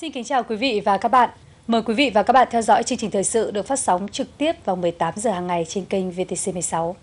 Xin kính chào quý vị và các bạn. Mời quý vị và các bạn theo dõi chương trình thời sự được phát sóng trực tiếp vào 18 giờ hàng ngày trên kênh VTC 16.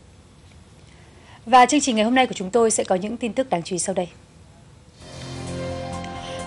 Và chương trình ngày hôm nay của chúng tôi sẽ có những tin tức đáng chú ý sau đây.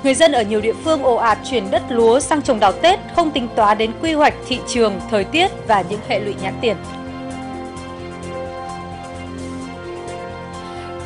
Người dân ở nhiều địa phương ồ ạt chuyển đất lúa sang trồng đào Tết không tính toán đến quy hoạch thị trường, thời tiết và những hệ lụy nhãn tiền.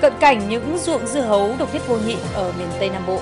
Cận cảnh những ruộng dưa hấu độc thiết vô nhị ở miền Tây Nam Bộ.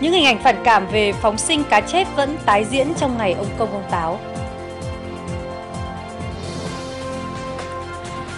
Những hình ảnh phản cảm về phóng sinh cá chép vẫn tái diễn trong ngày ông Công ông Táo.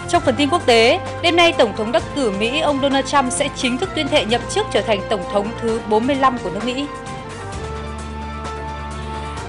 Trong phần tin quốc tế, đêm nay Tổng thống đắc cử Mỹ ông Donald Trump sẽ chính thức tuyên thệ nhậm chức trở thành Tổng thống thứ 45 của nước Mỹ.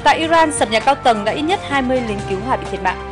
Tại Iran, sập nhà cao tầng đã ít nhất 20 lính cứu hỏa bị thiệt mạng.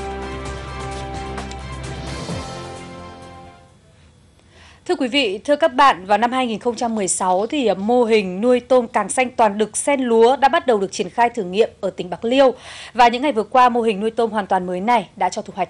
Thưa quý vị, thưa các bạn, vào năm 2016 thì mô hình nuôi tôm càng xanh toàn đực sen lúa đã bắt đầu được triển khai thử nghiệm ở tỉnh Bạc Liêu và những ngày vừa qua mô hình nuôi tôm hoàn toàn mới này đã cho thu hoạch.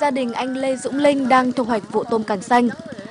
Gia đình anh Lê Dũng Linh đang thu hoạch vụ tôm càng xanh.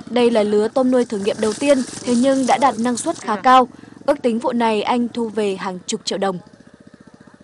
Đây là lứa tôm nuôi thử nghiệm đầu tiên, thế nhưng đã đạt năng suất khá cao. Ước tính vụ này anh thu về hàng chục triệu đồng.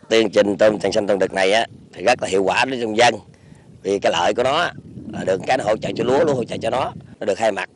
Tiên trình tôm càng xanh toàn đực này á thì rất là hiệu quả đối với nông dân vì cái lợi của nó được cái nó hỗ trợ cho lúa luôn hỗ trợ cho nó nó được hai mặt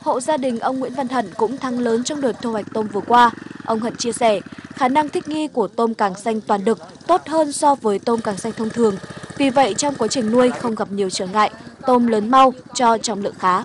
Hộ gia đình ông Nguyễn Văn Hận cũng thăng lớn trong đợt thu hoạch tôm vừa qua. Ông Hận chia sẻ, khả năng thích nghi của tôm càng xanh toàn đực tốt hơn so với tôm càng xanh thông thường. Vì vậy, trong quá trình nuôi không gặp nhiều trở ngại, tôm lớn mau, cho trọng lượng khá.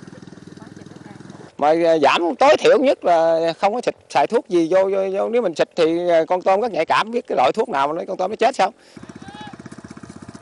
Mà giảm tối thiểu nhất là không có xịt xài thuốc gì vô, vô, vô. Nếu mình xịt thì con tôm rất nhạy cảm, biết cái loại thuốc nào mà con tôm nó chết sao.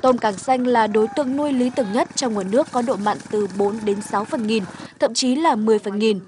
Tôm càng xanh là đối tượng nuôi lý tưởng nhất trong nguồn nước có độ mặn từ 4 đến 6 phần nghìn, thậm chí là 10 phần nghìn.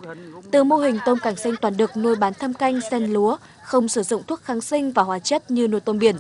Từ mô hình tôm càng xanh toàn được nuôi bán thâm canh sen lúa, không sử dụng thuốc kháng sinh và hóa chất như nuôi tôm biển.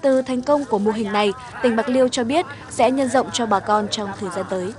Từ thành công của mô hình này, tỉnh Bạc Liêu cho biết sẽ nhân rộng cho bà con trong thời gian tới.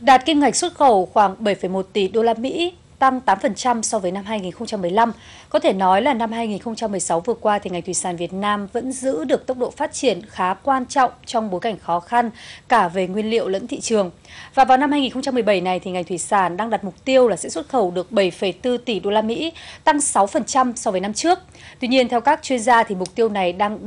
Đạt kim ngạch xuất khẩu khoảng 7,1 tỷ đô la Mỹ, tăng 8% so với năm 2015. Có thể nói là năm 2016 vừa qua thì ngành thủy sản Việt Nam vẫn giữ được tốc độ phát triển khá quan trọng trong bối cảnh khó khăn cả về nguyên liệu lẫn thị trường. Và vào năm 2017 này thì ngành thủy sản đang đặt mục tiêu là sẽ xuất khẩu được 7,4 tỷ đô la Mỹ, tăng 6% so với năm trước. Tuy nhiên theo các chuyên gia thì mục tiêu này đang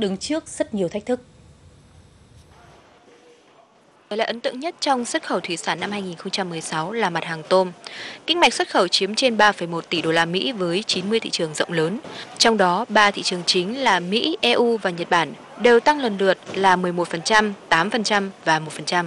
đứng trước rất nhiều thách thức là ấn tượng nhất trong xuất khẩu thủy sản năm 2016 là mặt hàng tôm. Kinh mạch xuất khẩu chiếm trên 3,1 tỷ đô la Mỹ với 90 thị trường rộng lớn. Trong đó, 3 thị trường chính là Mỹ, EU và Nhật Bản đều tăng lần lượt là 11%, 8% và 1%.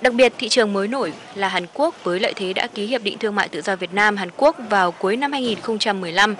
Đặc biệt, thị trường mới nổi là Hàn Quốc với lợi thế đã ký Hiệp định Thương mại Tự do Việt Nam Hàn Quốc vào cuối năm 2015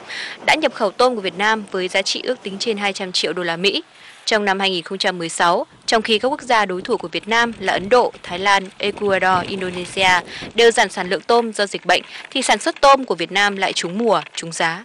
đã nhập khẩu tôm của Việt Nam với giá trị ước tính trên 200 triệu đô la Mỹ. Trong năm 2016, trong khi các quốc gia đối thủ của Việt Nam là Ấn Độ, Thái Lan, Ecuador, Indonesia đều giảm sản lượng tôm do dịch bệnh, thì sản xuất tôm của Việt Nam lại trúng mùa, trúng giá.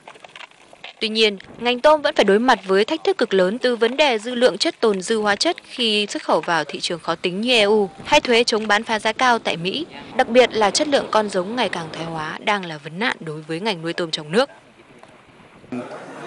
Tuy nhiên, ngành tôm vẫn phải đối mặt với thách thức cực lớn từ vấn đề dư lượng chất tồn dư hóa chất khi xuất khẩu vào thị trường khó tính như EU hay thuế chống bán phá giá cao tại Mỹ. Đặc biệt là chất lượng con giống ngày càng thoái hóa đang là vấn nạn đối với ngành nuôi tôm trong nước.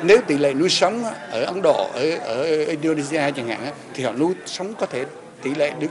Nếu tỷ lệ nuôi sống ở Ấn Độ, ở, ở Indonesia chẳng hạn thì họ nuôi sống có thể tỷ lệ được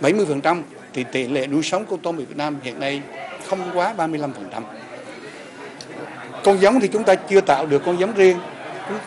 70% thì tỷ lệ nuôi sống của tôm Việt Nam hiện nay không quá 35%. Con giống thì chúng ta chưa tạo được con giống riêng.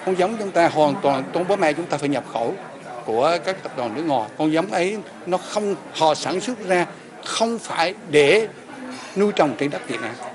Con giống chúng ta hoàn toàn tôm bố mẹ chúng ta phải nhập khẩu của các tập đoàn nước ngoài. Con giống ấy nó không họ sản xuất ra không phải để nuôi trồng trên đất Việt Nam.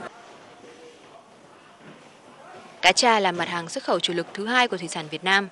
Cá tra là mặt hàng xuất khẩu chủ lực thứ hai của thủy sản Việt Nam.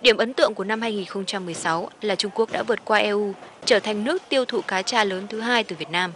Điểm ấn tượng của năm 2016 là Trung Quốc đã vượt qua EU, trở thành nước tiêu thụ cá tra lớn thứ hai từ Việt Nam.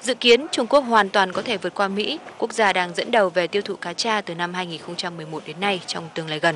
Dự kiến Trung Quốc hoàn toàn có thể vượt qua Mỹ, quốc gia đang dẫn đầu về tiêu thụ cá tra từ năm 2011 đến nay trong tương lai gần.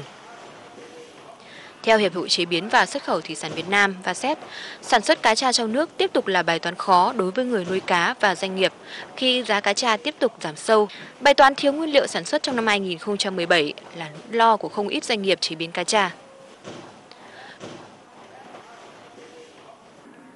Theo Hiệp hội Chế biến và Xuất khẩu Thủy sản Việt Nam và SET, sản xuất cá tra trong nước tiếp tục là bài toán khó đối với người nuôi cá và doanh nghiệp khi giá cá tra tiếp tục giảm sâu. Bài toán thiếu nguyên liệu sản xuất trong năm 2017 là lo của không ít doanh nghiệp chế biến cá tra.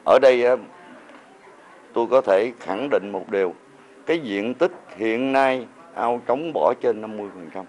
Ở đây tôi có thể khẳng định một điều, cái diện tích hiện nay ao trống bỏ trên 50%.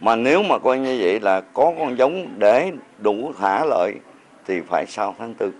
Mà nếu mà coi như vậy là có con giống để đủ thả lợi thì phải sau tháng tư.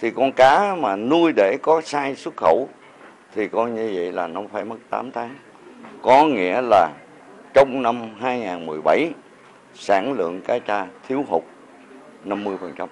thì con cá mà nuôi để có sai xuất khẩu thì coi như vậy là nó phải mất 8 tháng. Có nghĩa là trong năm 2017 sản lượng cá tra thiếu hụt 50%.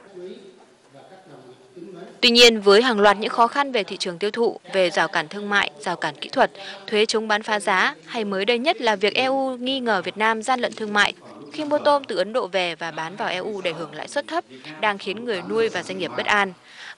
Tuy nhiên, với hàng loạt những khó khăn về thị trường tiêu thụ, về rào cản thương mại, rào cản kỹ thuật, thuế chống bán phá giá, hay mới đây nhất là việc EU nghi ngờ Việt Nam gian lận thương mại khi mua tôm từ Ấn Độ về và bán vào EU để hưởng lãi suất thấp, đang khiến người nuôi và doanh nghiệp bất an.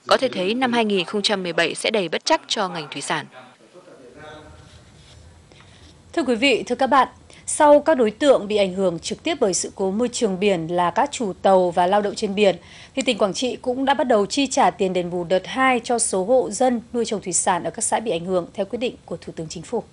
Có thể thấy năm 2017 sẽ đầy bất chắc cho ngành thủy sản. Thưa quý vị, thưa các bạn, sau các đối tượng bị ảnh hưởng trực tiếp bởi sự cố môi trường biển là các chủ tàu và lao động trên biển, thì tỉnh Quảng Trị cũng đã bắt đầu chi trả tiền đền bù đợt 2 cho số hộ dân nuôi trồng thủy sản ở các xã bị ảnh hưởng theo quyết định của Thủ tướng Chính phủ.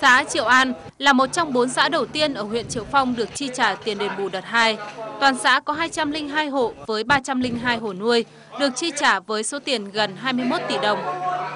Xã Triệu An là một trong bốn xã đầu tiên ở huyện Triệu Phong được chi trả tiền đền bù đợt 2. Toàn xã có 202 hộ với 302 hồ nuôi, được chi trả với số tiền gần 21 tỷ đồng.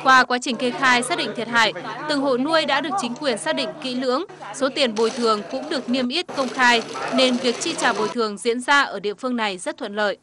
Qua quá trình kê khai xác định thiệt hại, từng hộ nuôi đã được chính quyền xác định kỹ lưỡng, số tiền bồi thường cũng được niêm yết công khai, nên việc chi trả bồi thường diễn ra ở địa phương này rất thuận lợi.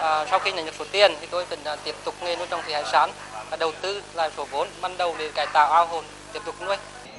À, sau khi nhận được số tiền thì tôi tỉnh à, tiếp tục nghề nuôi trồng thủy hải sản và đầu tư lại số vốn ban đầu để cải tạo ao hồ tiếp tục nuôi.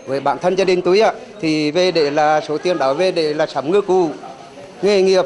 Với bản thân gia đình tôi thì về để là số tiền đó về để là sắm ngư cụ, nghề nghiệp,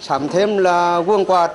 sắm thêm là vuông quạt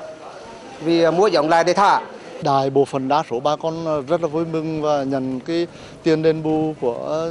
vì mua giống lại để thả. Đại bộ phận đa số bà con rất là vui mừng và nhận cái tiền đền bù của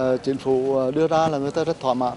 uh, chính phủ đưa ra là người ta rất thỏa mãn.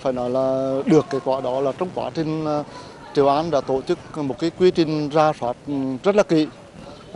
Phải nói là được cái quả đó là trong quá trình uh, Triệu An đã tổ chức một cái quy trình ra soát ừ, rất là kỹ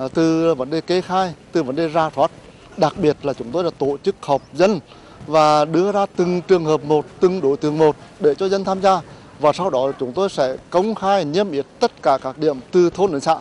uh, từ vấn đề kê khai, từ vấn đề ra soát Đặc biệt là chúng tôi đã tổ chức họp dân và đưa ra từng trường hợp một, từng đối tượng một để cho dân tham gia. Và sau đó chúng tôi sẽ công khai niêm yết tất cả các điểm từ thôn đến xã.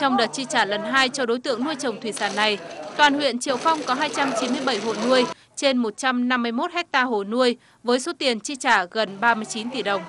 Trong đợt chi trả lần 2 cho đối tượng nuôi trồng thủy sản này, toàn huyện Triệu Phong có 297 hộ nuôi, trên 151 hecta hồ nuôi với số tiền chi trả gần 39 tỷ đồng.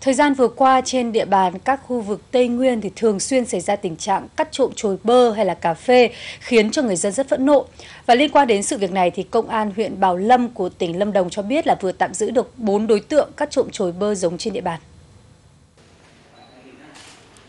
Thời gian vừa qua trên địa bàn các khu vực Tây Nguyên thì thường xuyên xảy ra tình trạng cắt trộm chồi bơ hay là cà phê, khiến cho người dân rất phẫn nộ. Và liên quan đến sự việc này thì công an huyện Bảo Lâm của tỉnh Lâm Đồng cho biết là vừa tạm giữ được 4 đối tượng cắt trộm chồi bơ giống trên địa bàn.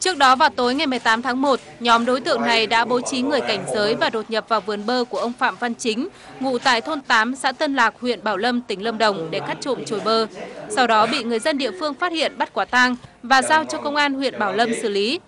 Trước đó vào tối ngày 18 tháng 1, nhóm đối tượng này đã bố trí người cảnh giới và đột nhập vào vườn bơ của ông Phạm Văn Chính, ngụ tại thôn 8, xã Tân Lạc, huyện Bảo Lâm, tỉnh Lâm Đồng để cắt trộm chồi bơ. Sau đó bị người dân địa phương phát hiện bắt quả tang và giao cho công an huyện Bảo Lâm xử lý.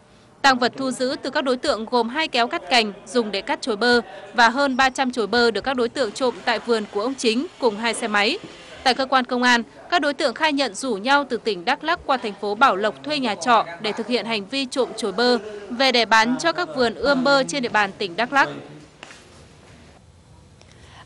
Tăng vật thu giữ từ các đối tượng gồm hai kéo cắt cành dùng để cắt chồi bơ và hơn 300 chồi bơ được các đối tượng trộm tại vườn của ông Chính cùng hai xe máy. Tại cơ quan công an, các đối tượng khai nhận rủ nhau từ tỉnh Đắk Lắk qua thành phố Bảo Lộc thuê nhà trọ để thực hiện hành vi trộm chồi bơ về để bán cho các vườn ươm bơ trên địa bàn tỉnh Đắk Lắk.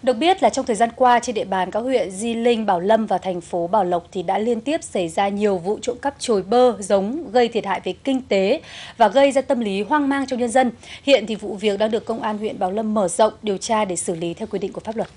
Được biết là trong thời gian qua trên địa bàn các huyện Di Linh, Bảo Lâm và thành phố Bảo Lộc thì đã liên tiếp xảy ra nhiều vụ trộm cắp chồi bơ giống gây thiệt hại về kinh tế và gây ra tâm lý hoang mang trong nhân dân. Hiện thì vụ việc đang được công an huyện Bảo Lâm mở rộng điều tra để xử lý theo quy định của pháp luật.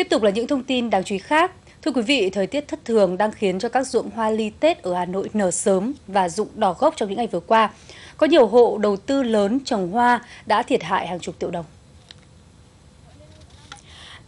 Tiếp tục là những thông tin đáng chú ý khác. Thưa quý vị, thời tiết thất thường đang khiến cho các ruộng hoa ly Tết ở Hà Nội nở sớm và rụng đỏ gốc trong những ngày vừa qua. Có nhiều hộ đầu tư lớn trồng hoa đã thiệt hại hàng chục triệu đồng.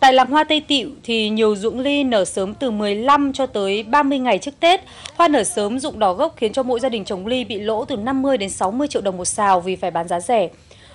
Tại làng hoa Tây Tịu thì nhiều ruộng ly nở sớm từ 15 cho tới 30 ngày trước Tết. Hoa nở sớm rụng đỏ gốc khiến cho mỗi gia đình trồng ly bị lỗ từ 50 đến 60 triệu đồng một xào vì phải bán giá rẻ.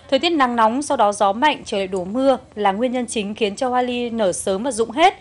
Thời tiết nắng nóng, sau đó gió mạnh, trời lại đổ mưa là nguyên nhân chính khiến cho hoa ly nở sớm và rụng hết.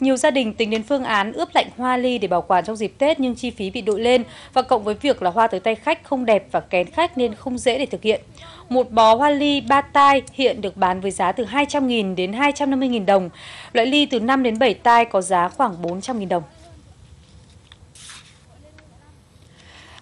Nhiều gia đình tính đến phương án ướp lạnh hoa ly để bảo quản trong dịp Tết nhưng chi phí bị đội lên và cộng với việc là hoa tới tay khách không đẹp và kén khách nên không dễ để thực hiện. Một bó hoa ly ba tai hiện được bán với giá từ 200.000 đến 250.000 đồng. Loại ly từ 5 đến 7 tai có giá khoảng 400.000 đồng.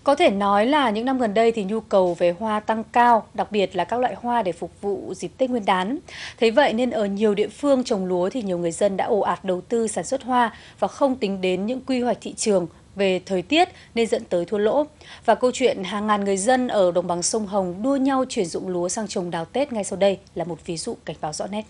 Có thể nói là những năm gần đây thì nhu cầu về hoa tăng cao, đặc biệt là các loại hoa để phục vụ dịp Tết Nguyên đán. Thế vậy nên ở nhiều địa phương trồng lúa thì nhiều người dân đã ồ ạt đầu tư sản xuất hoa và không tính đến những quy hoạch thị trường về thời tiết nên dẫn tới thua lỗ. Và câu chuyện hàng ngàn người dân ở đồng bằng sông Hồng đua nhau chuyển dụng lúa sang trồng đào Tết ngay sau đây là một ví dụ cảnh báo rõ nét.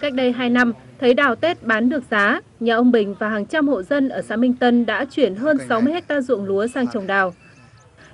Cách đây 2 năm, thấy đào Tết bán được giá, nhà ông Bình và hàng trăm hộ dân ở xã Minh Tân đã chuyển hơn 60 hecta ruộng lúa sang trồng đào.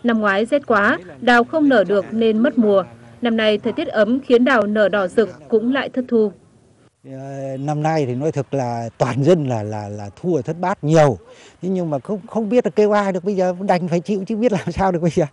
Năm ngoái rét quá, đào không nở được nên mất mùa. Năm nay thời tiết ấm khiến đào nở đỏ rực cũng lại thất thu. năm nay thì nói thực là toàn dân là là là thua thất bát nhiều thế nhưng mà không không biết là kêu ai được bây giờ đành phải chịu chứ biết làm sao được bây giờ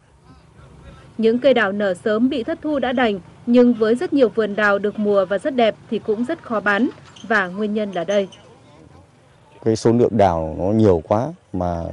những cây đào nở sớm bị thất thu đã đành nhưng với rất nhiều vườn đào được mùa và rất đẹp thì cũng rất khó bán và nguyên nhân là đây. Cái số lượng đào nó nhiều quá mà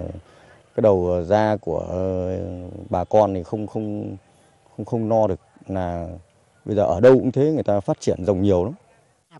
cái đầu ra của bà con thì không không không không no được là bây giờ ở đâu cũng thế người ta phát triển rồng nhiều lắm.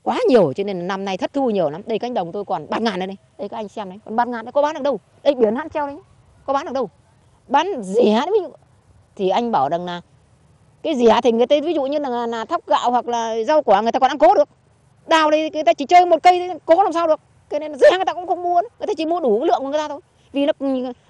Quá nhiều cho nên năm nay thất thu nhiều lắm. Đây cánh đồng tôi còn bát ngàn đây này. Đây các anh xem đấy còn bát ngàn đấy có bán được đâu? Đây biển hãn treo đấy có bán được đâu? Bán rẻ đấy ví dụ. Thì anh bảo rằng là cái rẻ thì người ta ví dụ như là, là thóc gạo hoặc là rau quả người ta còn ăn cố được. Đào đây người ta chỉ chơi một cây đấy, cố làm sao được. Cái nên rẻ người ta cũng không mua người ta chỉ mua đủ lượng của người ta thôi. Vì nó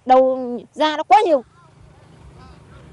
đầu ra nó quá nhiều.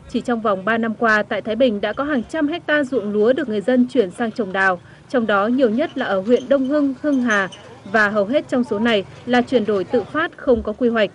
Chỉ trong vòng 3 năm qua, tại Thái Bình đã có hàng trăm hecta ruộng lúa được người dân chuyển sang trồng đào, trong đó nhiều nhất là ở huyện Đông Hưng, Hưng Hà. Và hầu hết trong số này là chuyển đổi tự phát không có quy hoạch.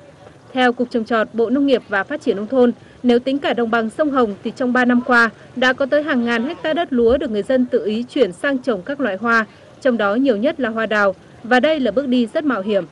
Theo Cục Trồng trọt, Bộ Nông nghiệp và Phát triển Nông thôn, nếu tính cả đồng bằng sông Hồng thì trong 3 năm qua đã có tới hàng ngàn hecta đất lúa được người dân tự ý chuyển sang trồng các loại hoa, trong đó nhiều nhất là hoa đào, và đây là bước đi rất mạo hiểm.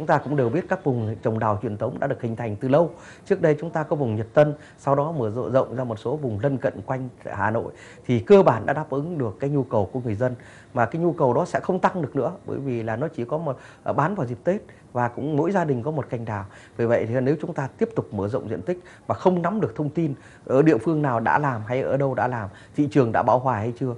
Chúng ta cũng đều biết các vùng trồng đào truyền thống đã được hình thành từ lâu. Trước đây chúng ta có vùng Nhật Tân, sau đó mở rộng rộng ra một số vùng lân cận quanh Hà Nội thì cơ bản đã đáp ứng được cái nhu cầu của người dân mà cái nhu cầu đó sẽ không tăng được nữa bởi vì là nó chỉ có một ờ, bán vào dịp Tết và cũng mỗi gia đình có một cành đào. Vì vậy thì nếu chúng ta tiếp tục mở rộng diện tích mà không nắm được thông tin ở địa phương nào đã làm hay ở đâu đã làm, thị trường đã bão hòa hay chưa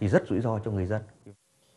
thì rất rủi ro cho người dân.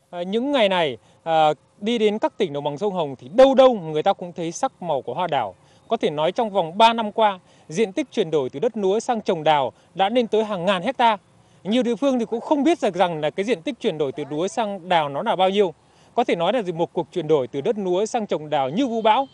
À, những ngày này à, đi đến các tỉnh đồng bằng sông Hồng thì đâu đâu người ta cũng thấy sắc màu của hoa đào. Có thể nói trong vòng 3 năm qua, diện tích chuyển đổi từ đất lúa sang trồng đào đã lên tới hàng ngàn hecta. Nhiều địa phương thì cũng không biết được rằng là cái diện tích chuyển đổi từ lúa sang đào nó là bao nhiêu. Có thể nói là một cuộc chuyển đổi từ đất lúa sang trồng đào như vũ bão.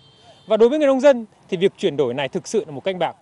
Và đối với người nông dân thì việc chuyển đổi này thực sự là một canh bạc.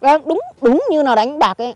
Vâng, đúng đúng như là đánh bạc ấy.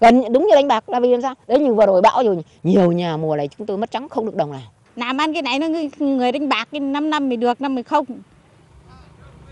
Gần đúng như đánh bạc là vì làm sao? Đấy như vừa rồi bão rồi, nhiều nhà mùa này chúng tôi mất trắng không được đồng nào làm ăn cái này nó người đánh bạc cái 5 năm mới được, năm mới không.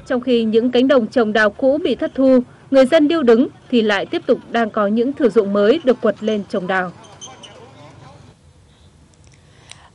Trong khi những cánh đồng trồng đào cũ bị thất thu, người dân điêu đứng thì lại tiếp tục đang có những thử dụng mới được quật lên trồng đào.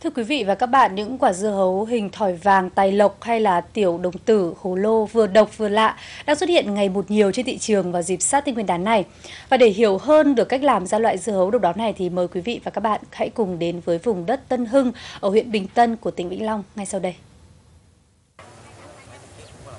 Thưa quý vị và các bạn, những quả dưa hấu hình thỏi vàng, tài lộc hay là tiểu đồng tử, hồ lô vừa độc vừa lạ đang xuất hiện ngày một nhiều trên thị trường vào dịp sát tinh Nguyên đán này. Và để hiểu hơn được cách làm ra loại dưa hấu độc đáo này thì mời quý vị và các bạn hãy cùng đến với vùng đất Tân Hưng ở huyện Bình Tân của tỉnh Vĩnh Long ngay sau đây.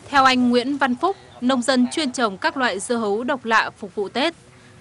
Theo anh Nguyễn Văn Phúc, nông dân chuyên trồng các loại dưa hấu độc lạ phục vụ Tết,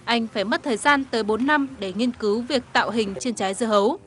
anh phải mất thời gian tới 4 năm để nghiên cứu việc tạo hình trên trái dưa hấu.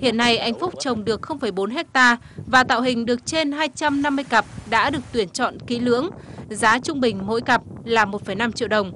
Hiện nay anh Phúc trồng được 0,4 hecta và tạo hình được trên 250 cặp đã được tuyển chọn kỹ lưỡng. Giá trung bình mỗi cặp là 1,5 triệu đồng.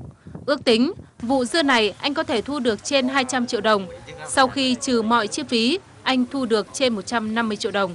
Ước tính, vụ dưa này anh có thể thu được trên 200 triệu đồng. Sau khi trừ mọi chi phí, anh thu được trên 150 triệu đồng.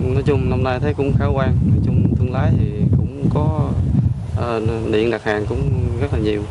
Nói chung năm nay thấy cũng khả quan, nói chung thương lái thì cũng có uh, điện đặt hàng cũng rất là nhiều.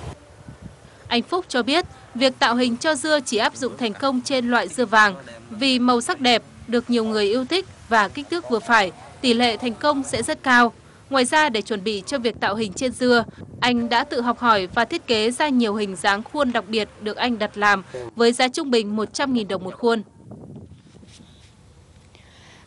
Anh Phúc cho biết Việc tạo hình cho dưa chỉ áp dụng thành công trên loại dưa vàng vì màu sắc đẹp, được nhiều người yêu thích và kích thước vừa phải, tỷ lệ thành công sẽ rất cao. Ngoài ra để chuẩn bị cho việc tạo hình trên dưa, anh đã tự học hỏi và thiết kế ra nhiều hình dáng khuôn đặc biệt được anh đặt làm với giá trung bình 100.000 đồng một khuôn.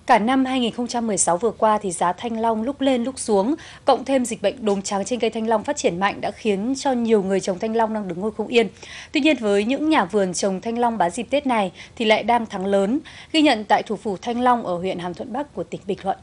Cả năm 2016 vừa qua thì giá thanh long lúc lên lúc xuống, cộng thêm dịch bệnh đốm trắng trên cây thanh long phát triển mạnh đã khiến cho nhiều người trồng thanh long đang đứng ngồi không yên. Tuy nhiên với những nhà vườn trồng thanh long bán dịp Tết này thì lại đang thắng lớn, ghi nhận tại thủ phủ Thanh Long ở huyện Hàm Thuận Bắc của tỉnh Bình Thuận.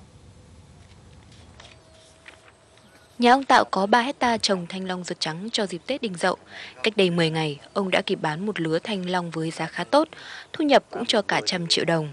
Nhà ông Tạo có 3 hecta trồng thanh long ruột trắng cho dịp Tết Đình Dậu. Cách đây 10 ngày, ông đã kịp bán một lứa thanh long với giá khá tốt, thu nhập cũng cho cả trăm triệu đồng.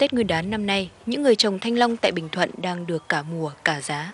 Tết Nguyên đán năm nay, những người trồng thanh long tại Bình Thuận đang được cả mùa, cả giá.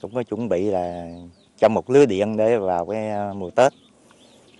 Cũng có chuẩn bị là trong một lưới điện để vào cái ờ, mùa Tết.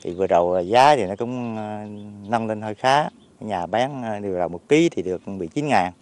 Thì vừa đầu giá thì nó cũng ờ, nâng lên hơi khá. Nhà bán ờ, đều là một ký thì được 19 ngàn.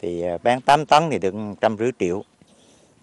Thì bán 8 tấn thì được trăm rưỡi triệu.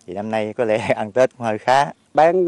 Thì năm nay có lẽ ăn Tết cũng hơi khá. Bán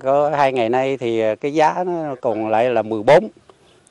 có hai ngày nay thì cái giá nó còn lại là 14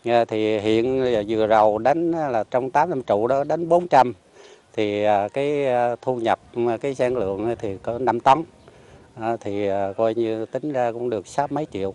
Ờ, thì hiện ờ, vừa đầu đánh là trong 8 năm trụ đó đánh 400 thì ờ, cái thu nhập ừ, cái sản lượng thì có 5 tấn thì coi như tính ra cũng được sáu mấy triệu.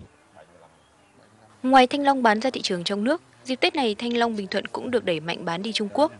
Ngoài thanh long bán ra thị trường trong nước, Dịp Tết này, thanh long Bình Thuận cũng được đẩy mạnh bán đi Trung Quốc.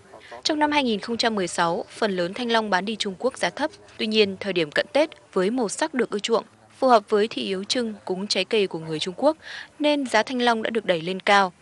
Trong năm 2016, phần lớn thanh long bán đi Trung Quốc giá thấp. Tuy nhiên, thời điểm cận Tết với màu sắc được ưa chuộng, phù hợp với thị yếu trưng cúng trái cây của người Trung Quốc, nên giá thanh long đã được đẩy lên cao.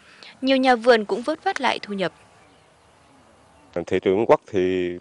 Nhiều nhà vườn cũng vớt vát lại thu nhập. Thị trường Quốc thì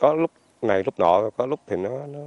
có lúc này lúc nọ, có lúc thì nó, nó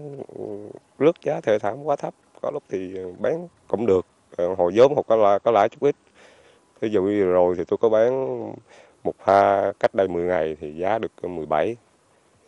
rớt giá thể thảm quá thấp, có lúc thì bán cũng được, ờ, hồi vốn hoặc có lãi, có lãi chút ít. Ví dụ như rồi thì tôi có bán một pha cách đây 10 ngày thì giá được 17.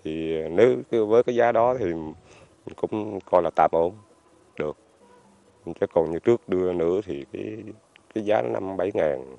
Thì nếu với cái giá đó thì cũng coi là tạm ổn được. Chứ còn như trước đưa nữa thì cái cái giá năm bảy ngàn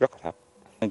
rất là thấp.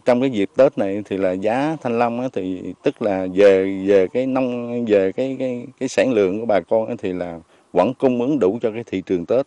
Trong cái dịp Tết này thì là giá thanh long á, thì tức là về về cái nông về cái cái cái sản lượng của bà con á, thì là vẫn cung ứng đủ cho cái thị trường Tết.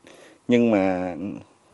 Nhưng mà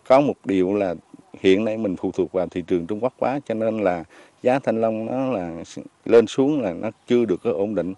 có một điều là hiện nay mình phụ thuộc vào thị trường Trung Quốc quá cho nên là giá thanh long nó là lên xuống là nó chưa được có ổn định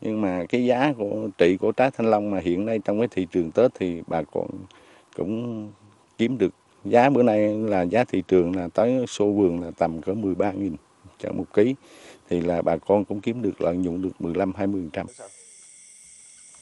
nhưng mà cái giá của trị của trái thanh long mà hiện nay trong cái thị trường Tết thì bà con cũng kiếm được giá bữa nay là giá thị trường là tới số vườn là tầm cỡ 13.000 cho một ký thì là bà con cũng kiếm được lợi nhuận được 15-20%.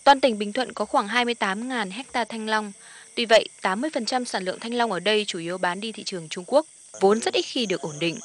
Toàn tỉnh Bình Thuận có khoảng 28.000 hecta thanh long. Tuy vậy, 80% sản lượng thanh long ở đây chủ yếu bán đi thị trường Trung Quốc, vốn rất ít khi được ổn định.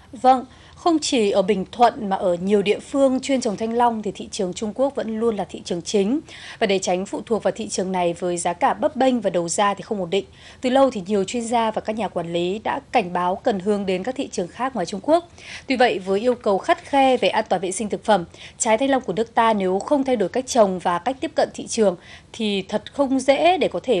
Vâng, không chỉ ở Bình Thuận mà ở nhiều địa phương chuyên trồng thanh long thì thị trường Trung Quốc vẫn luôn là thị trường chính. Và để tránh phụ thuộc vào thị trường này với giá cả bấp bênh và đầu ra thì không ổn định, từ lâu thì nhiều chuyên gia và các nhà quản lý đã cảnh báo cần hướng đến các thị trường khác ngoài Trung Quốc. Tuy vậy, với yêu cầu khắt khe về an toàn vệ sinh thực phẩm, trái thanh long của nước ta nếu không thay đổi cách trồng và cách tiếp cận thị trường thì thật không dễ để có thể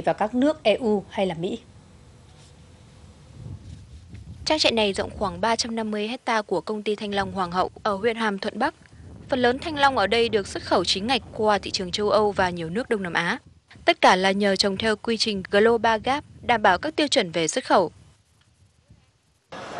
vào các nước EU hay là Mỹ. Trang trại này rộng khoảng 350 hecta của công ty Thanh Long Hoàng hậu ở huyện Hàm Thuận Bắc. Phần lớn thanh long ở đây được xuất khẩu chính ngạch qua thị trường châu Âu và nhiều nước Đông Nam Á. Tất cả là nhờ trồng theo quy trình Global Gap, đảm bảo các tiêu chuẩn về xuất khẩu.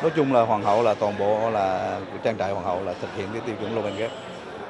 Nói chung là Hoàng hậu là toàn bộ là trang trại Hoàng hậu là thực hiện cái tiêu chuẩn Global Gap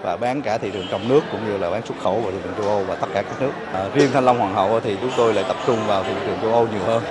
và bán cả thị trường trong nước cũng như là bán xuất khẩu vào thị trường châu Âu và tất cả các nước. À, riêng Thanh Long Hoàng hậu thì chúng tôi lại tập trung vào thị trường châu Âu nhiều hơn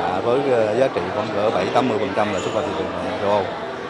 à, với ờ, giá trị khoảng cỡ 7 80 phần trăm là xuất vào thị trường châu Âu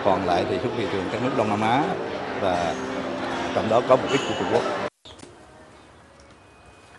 còn lại thì xuất thị trường các nước Đông Nam Á và trong đó có một ít của Trung Quốc.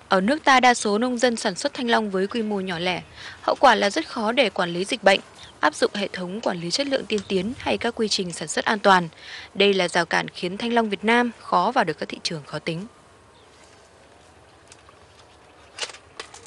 Ở nước ta đa số nông dân sản xuất thanh long với quy mô nhỏ lẻ, hậu quả là rất khó để quản lý dịch bệnh, áp dụng hệ thống quản lý chất lượng tiên tiến hay các quy trình sản xuất an toàn. Đây là rào cản khiến thanh long Việt Nam khó vào được các thị trường khó tính.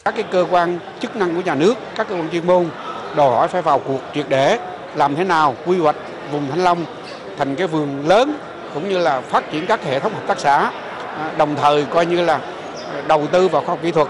Các cái cơ quan chức năng của nhà nước các cơ quan chuyên môn đòi hỏi phải vào cuộc triệt để làm thế nào quy hoạch vùng thanh long thành cái vườn lớn cũng như là phát triển các hệ thống hợp tác xã à, đồng thời coi như là à, đầu tư vào khoa học kỹ thuật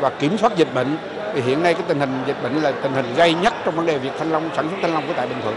và kiểm soát dịch bệnh vì hiện nay cái tình hình dịch bệnh là tình hình gây nhất trong vấn đề việc thanh long sản xuất thanh long của tại Bình Thuận.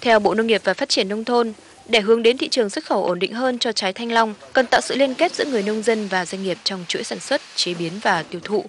Theo Bộ Nông nghiệp và Phát triển nông thôn, để hướng đến thị trường xuất khẩu ổn định hơn cho trái thanh long, cần tạo sự liên kết giữa người nông dân và doanh nghiệp trong chuỗi sản xuất, chế biến và tiêu thụ.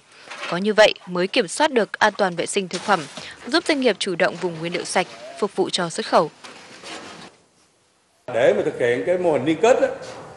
Có như vậy mới kiểm soát được an toàn vệ sinh thực phẩm, giúp doanh nghiệp chủ động vùng nguyên liệu sạch, phục vụ cho xuất khẩu. Để mà thực hiện cái mô hình liên kết đó,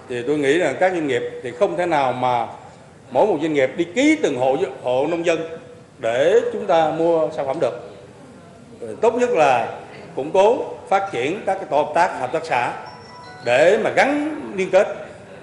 thì tôi nghĩ là các doanh nghiệp thì không thể nào mà mỗi một doanh nghiệp đi ký từng hộ hộ nông dân để chúng ta mua sản phẩm được. Tốt nhất là củng cố phát triển các cái tổ hợp tác hợp tác xã để mà gắn liên kết.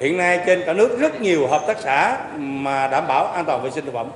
Hiện nay trên cả nước rất nhiều hợp tác xã mà đảm bảo an toàn vệ sinh thực phẩm,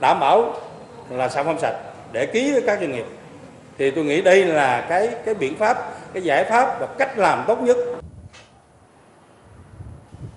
đảm bảo là sản phẩm sạch để ký với các doanh nghiệp. Thì tôi nghĩ đây là cái cái biện pháp, cái giải pháp và cách làm tốt nhất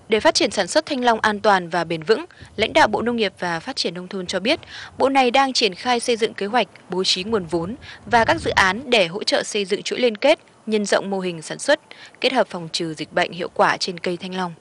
để phát triển sản xuất thanh long an toàn và bền vững, lãnh đạo Bộ Nông nghiệp và Phát triển Nông thôn cho biết, Bộ này đang triển khai xây dựng kế hoạch, bố trí nguồn vốn và các dự án để hỗ trợ xây dựng chuỗi liên kết, nhân rộng mô hình sản xuất, kết hợp phòng trừ dịch bệnh hiệu quả trên cây thanh long.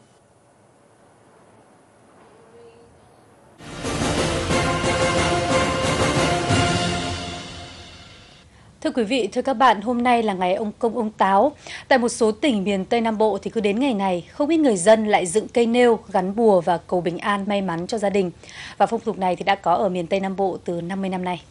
Thưa quý vị, thưa các bạn, hôm nay là ngày ông công ông táo. Tại một số tỉnh miền Tây Nam Bộ thì cứ đến ngày này, không ít người dân lại dựng cây nêu, gắn bùa và cầu bình an may mắn cho gia đình. Và phong tục này thì đã có ở miền Tây Nam Bộ từ 50 năm nay.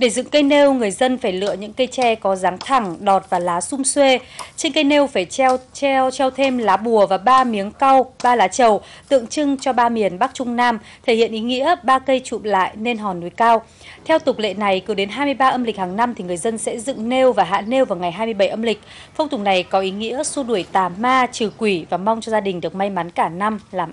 Để dựng cây nêu, người dân phải lựa những cây tre có dáng thẳng, đọt và lá sum xuê. Trên cây nêu phải treo treo treo thêm lá bùa và ba miếng cau, ba lá trầu, tượng trưng cho ba miền Bắc Trung Nam, thể hiện ý nghĩa ba cây chụm lại nên hòn núi cao. Theo tục lệ này, cứ đến 23 âm lịch hàng năm thì người dân sẽ dựng nêu và hạ nêu vào ngày 27 âm lịch. Phong tục này có ý nghĩa xua đuổi tà ma, trừ quỷ và mong cho gia đình được may mắn cả năm, làm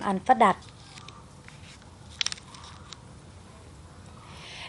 ăn phát đạt.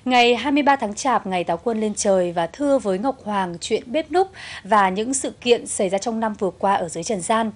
Ngày 23 tháng Chạp, ngày táo quân lên trời và thưa với Ngọc Hoàng chuyện bếp núc và những sự kiện xảy ra trong năm vừa qua ở dưới trần gian.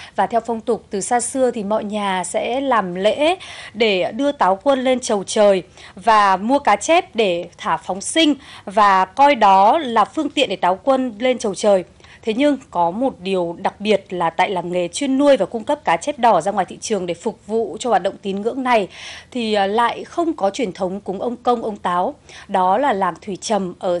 Và theo phong tục từ xa xưa thì mọi nhà sẽ làm lễ để đưa táo quân lên chầu trời và mua cá chép để thả phóng sinh và coi đó là phương tiện để táo quân lên chầu trời. Thế nhưng có một điều đặc biệt là tại làng nghề chuyên nuôi và cung cấp cá chép đỏ ra ngoài thị trường để phục vụ cho hoạt động tín ngưỡng này thì à, lại không có truyền thống cúng ông công ông táo. Đó là làng Thủy Trầm ở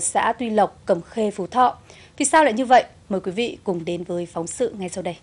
xã Tuy Lộc, Cẩm Khê, Phú Thọ. Vì sao lại như vậy? Mời quý vị cùng đến với phóng sự ngay sau đây.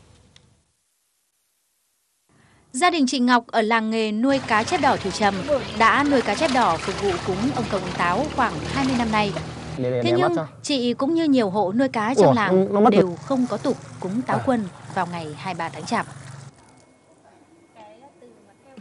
Gia đình chị Ngọc ở làng nghề nuôi cá chép đỏ Thủy Trầm đã nuôi cá chép đỏ phục vụ cúng ông công ông táo khoảng 20 năm nay. Thế nhưng chị cũng như nhiều hộ nuôi cá trong làng đều không có tục cúng táo quân vào ngày 23 tháng Chạp.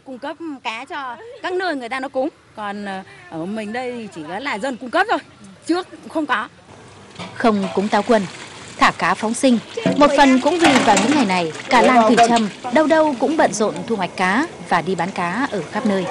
cung cấp cá cho các nơi người ta nó cúng còn ờ, ở mình đây thì chỉ là dân cung cấp thôi trước không có Không cúng táo quân, thả cá phóng sinh. Một phần cũng vì vào những ngày này, cả làng Thủy Trầm đâu đâu cũng bận rộn thu hoạch cá và đi bán cá ở khắp nơi.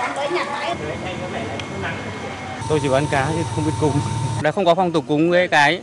Tôi chỉ bán cá chứ không biết cúng. Đây không có phong tục cúng cái cái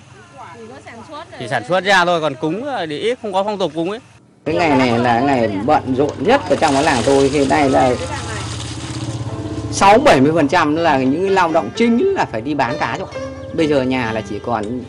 chỉ sản xuất ra thôi, còn cúng thì ít, không có phong tục cúng ấy. Cái ngày này là ngày bận rộn nhất ở trong cái làng tôi, thì đây là 6 70 phần trăm là những cái lao động chính là phải đi bán cá rồi. Bây giờ nhà là chỉ còn,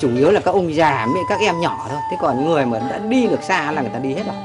chủ yếu là các ông già với các em nhỏ thôi. Thế còn người mà đã đi được xa là người ta đi hết rồi.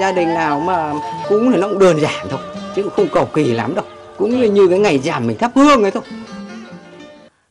Gia đình nào mà cúng thì nó cũng đơn giản thôi, chứ cũng không cầu kỳ lắm đâu. Cũng như cái ngày giảm mình thắp hương ấy thôi.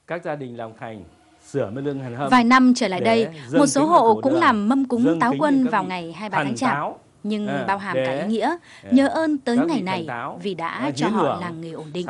Các gia đình làm thành sửa mới lương hàn hâm. Vài năm trở lại đây, một số hộ cũng đường, làm mâm cúng táo quân các vào ngày 23 tháng Chạp. Nhưng à, bao hàm cả ý nghĩa, à, nhớ ơn tới các ngày này táo, vì đã cho họ làng nghề ổn định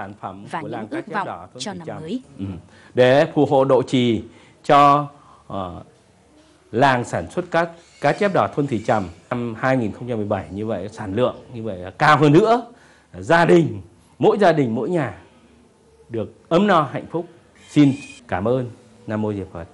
và những ước vọng đỏ cho năm mới. Ừ. để phù hộ độ trì cho ờ, làng sản xuất cá cá chép đỏ thôn Thủy Trầm năm 2017 như vậy sản lượng như vậy cao hơn nữa gia đình mỗi gia đình mỗi nhà được ấm no hạnh phúc xin cảm ơn. Nam mô di phật.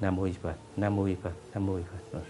Nam mô di phật. Nam mô di phật. Nam mô di phật. Vâng.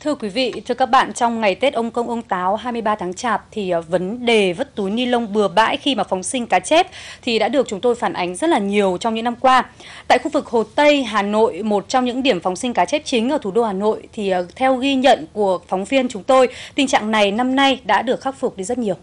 Thưa quý vị, thưa các bạn, trong ngày Tết ông Công ông Táo 23 tháng Chạp thì ờ, vấn đề vứt túi ni lông bừa bãi khi mà phóng sinh cá chép thì đã được chúng tôi phản ánh rất là nhiều trong những năm qua. Tại khu vực Hồ Tây, Hà Nội, một trong những điểm phóng sinh cá chép chính ở thủ đô Hà Nội thì ờ, theo ghi nhận của phóng viên chúng tôi, tình trạng này năm nay đã được khắc phục đi rất nhiều.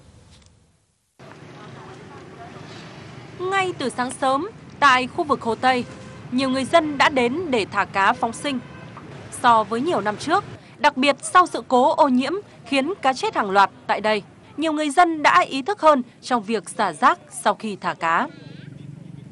Ngay từ sáng sớm, tại khu vực Hồ Tây, nhiều người dân đã đến để thả cá phóng sinh. So với nhiều năm trước, đặc biệt sau sự cố ô nhiễm khiến cá chết hàng loạt tại đây, nhiều người dân đã ý thức hơn trong việc xả rác sau khi thả cá.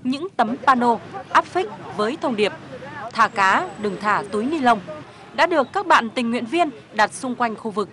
Những tấm pano áp phích với thông điệp thả cá đừng thả túi ni lông đã được các bạn tình nguyện viên đặt xung quanh khu vực.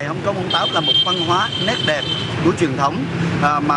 Ngày Ông Công ông Táo là một văn hóa nét đẹp của truyền thống à, mà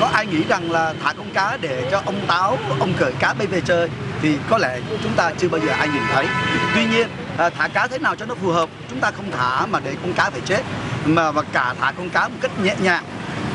có ai nghĩ rằng là thả con cá để cho ông Táo, ông cởi cá bay về chơi thì có lẽ chúng ta chưa bao giờ ai nhìn thấy. Tuy nhiên à, thả cá thế nào cho nó phù hợp, chúng ta không thả mà để con cá phải chết mà và cả thả con cá một cách nhẹ nhàng.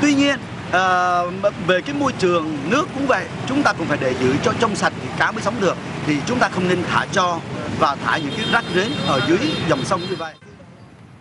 Tuy nhiên à, về cái môi trường nước cũng vậy, chúng ta cũng phải để giữ cho trong sạch thì cá mới sống được. Thì chúng ta không nên thả cho và thả những cái rác rến ở dưới dòng sông như vậy.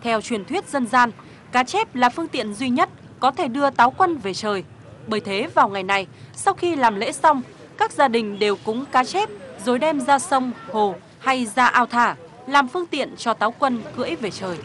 Theo truyền thuyết dân gian, cá chép là phương tiện duy nhất có thể đưa táo quân về trời. Bởi thế vào ngày này, sau khi làm lễ xong, các gia đình đều cúng cá chép rồi đem ra sông, hồ hay ra ao thả, làm phương tiện cho táo quân cưỡi về trời.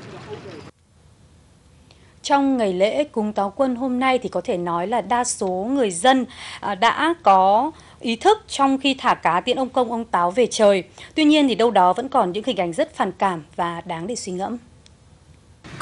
Trong ngày lễ cúng táo quân hôm nay thì có thể nói là đa số người dân à, đã có ý thức trong khi thả cá tiễn ông công ông táo về trời. Tuy nhiên thì đâu đó vẫn còn những hình ảnh rất phản cảm và đáng để suy ngẫm.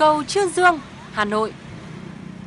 Cầu Trương Dương, Hà Nội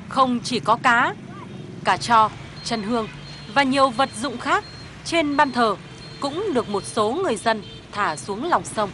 Không chỉ có cá, cả trò, chân hương và nhiều vật dụng khác trên ban thờ cũng được một số người dân thả xuống lòng sông.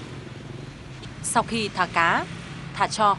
Sau khi thả cá, thả trò,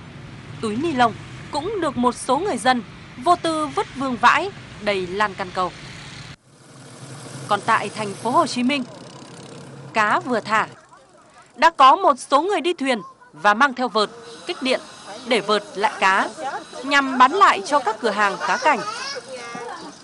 túi ni lông cũng được một số người dân vô tư vứt vương vãi đầy lan can cầu. Còn tại thành phố Hồ Chí Minh, cá vừa thả, đã có một số người đi thuyền và mang theo vợt, kích điện để vợt lại cá, nhằm bán lại cho các cửa hàng cá cảnh.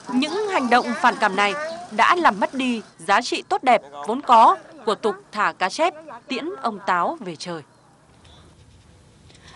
Những hành động phản cảm này đã làm mất đi giá trị tốt đẹp vốn có của tục thả cá chép tiễn ông táo về trời.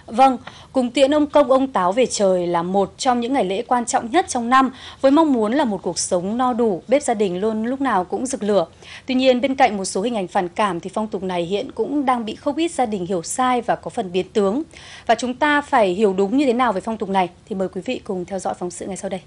Vâng, cùng tiễn ông công ông táo về trời là một trong những ngày lễ quan trọng nhất trong năm với mong muốn là một cuộc sống no đủ, bếp gia đình luôn lúc nào cũng rực lửa. Tuy nhiên bên cạnh một số hình ảnh phản cảm thì phong tục này hiện cũng đang bị không ít gia đình hiểu sai và có phần biến tướng. Và chúng ta phải hiểu đúng như thế nào về phong tục này thì mời quý vị cùng theo dõi phóng sự ngay sau đây.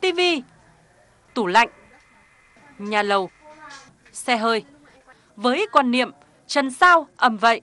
TV, tủ lạnh, nhà lầu, xe hơi. Với quan niệm trần sao ẩm vậy,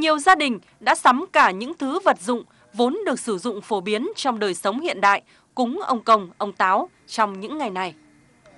nhiều gia đình đã sắm cả những thứ vật dụng vốn được sử dụng phổ biến trong đời sống hiện đại cúng ông công, ông táo trong những ngày này.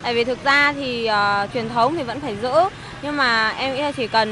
Tại vì thực ra thì uh, truyền thống thì vẫn phải giữ nhưng mà em nghĩ là chỉ cần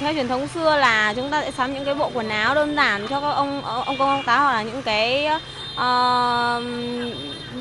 theo truyền thống xưa là chúng ta sẽ sắm những cái bộ quần áo đơn giản cho các ông ờ, ông công ông táo hoặc là những cái uh,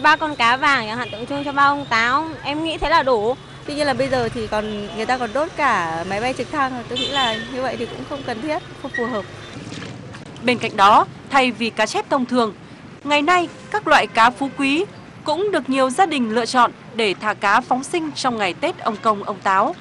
ba con cá vàng chẳng hạn tượng trưng cho ba ông táo em nghĩ thế là đủ tuy nhiên là bây giờ thì còn người ta còn đốt cả máy bay trực thăng tôi nghĩ là như vậy thì cũng không cần thiết không phù hợp bên cạnh đó thay vì cá chép thông thường ngày nay các loại cá phú quý cũng được nhiều gia đình lựa chọn để thả cá phóng sinh trong ngày Tết ông Công ông Táo.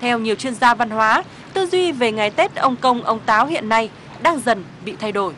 Theo nhiều chuyên gia văn hóa, tư duy về ngày Tết ông Công ông Táo hiện nay đang dần bị thay đổi.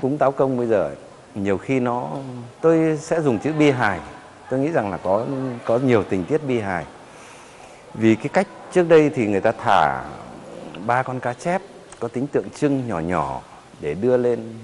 Cúng Táo Công bây giờ nhiều khi nó tôi sẽ dùng chữ bi hài tôi nghĩ rằng là có có nhiều tình tiết bi hài vì cái cách trước đây thì người ta thả ba con cá chép có tính tượng trưng nhỏ nhỏ để đưa lên.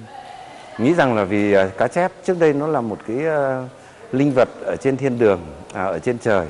Nghĩ rằng là vì à, cá chép trước đây nó là một cái à, linh vật ở trên thiên đường à, ở trên trời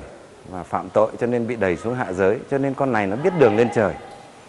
và phạm tội cho nên bị đẩy xuống hạ giới cho nên con này nó biết đường lên trời.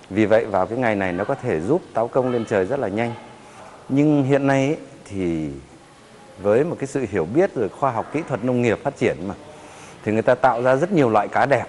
Vì vậy vào cái ngày này nó có thể giúp táo công lên trời rất là nhanh. Nhưng hiện nay ấy, thì với một cái sự hiểu biết rồi khoa học kỹ thuật nông nghiệp phát triển mà thì người ta tạo ra rất nhiều loại cá đẹp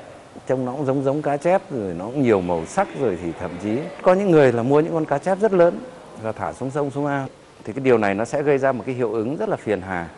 trông nó cũng giống giống cá chép rồi nó cũng nhiều màu sắc rồi thì thậm chí có những người là mua những con cá chép rất lớn và thả xuống sông xuống ao thì cái điều này nó sẽ gây ra một cái hiệu ứng rất là phiền hà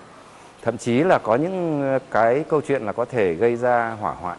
thậm chí là có những ờ, cái câu chuyện là có thể gây ra hỏa hoạn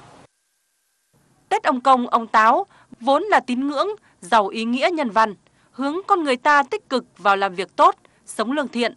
Tết ông Công, ông Táo vốn là tín ngưỡng, giàu ý nghĩa nhân văn, hướng con người ta tích cực vào làm việc tốt, sống lương thiện.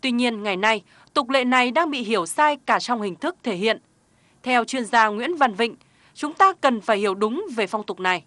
Tuy nhiên, ngày nay, tục lệ này đang bị hiểu sai cả trong hình thức thể hiện. Theo chuyên gia Nguyễn Văn Vịnh, chúng ta cần phải hiểu đúng về phong tục này.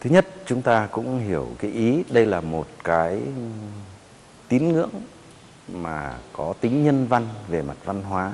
Thứ nhất, chúng ta cũng hiểu cái ý đây là một cái tín ngưỡng mà có tính nhân văn về mặt văn hóa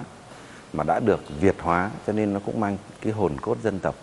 mà đã được Việt hóa cho nên nó cũng mang cái hồn cốt dân tộc.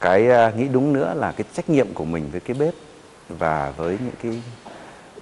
Cái à, nghĩ đúng nữa là cái trách nhiệm của mình với cái bếp và với những cái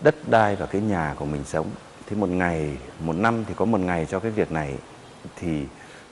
đất đai và cái nhà của mình sống. Thì một ngày, một năm thì có một ngày cho cái việc này thì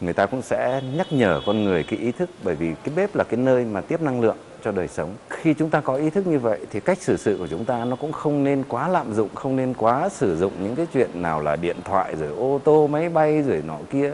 người ta cũng sẽ nhắc nhở con người cái ý thức bởi vì cái bếp là cái nơi mà tiếp năng lượng cho đời sống. Khi chúng ta có ý thức như vậy thì cách xử sự của chúng ta nó cũng không nên quá lạm dụng, không nên quá sử dụng những cái chuyện nào là điện thoại rồi ô tô, máy bay rồi nọ kia.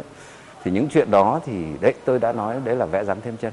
Thì những chuyện đó thì đấy tôi đã nói đấy là vẽ rắn thêm chân.